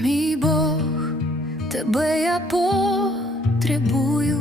Мій Бог, тебе я потребую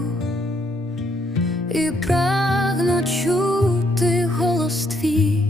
і прагну чути голос твій.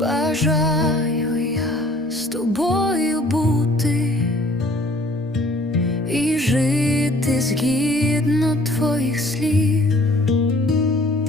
Бажаю я з тобою бути і жити згідно твоїх слів.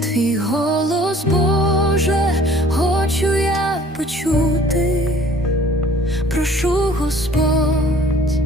Твій голос, Боже, хочу я почути прошу, Господь,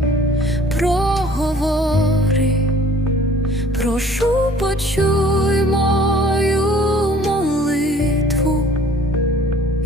проговори, прошу, почуй мою молитву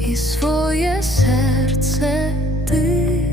і своє серце ти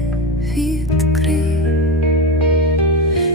відкрий.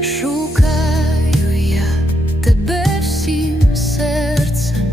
Шукаю я тебе всім серцем,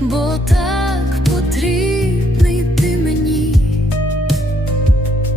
бо так.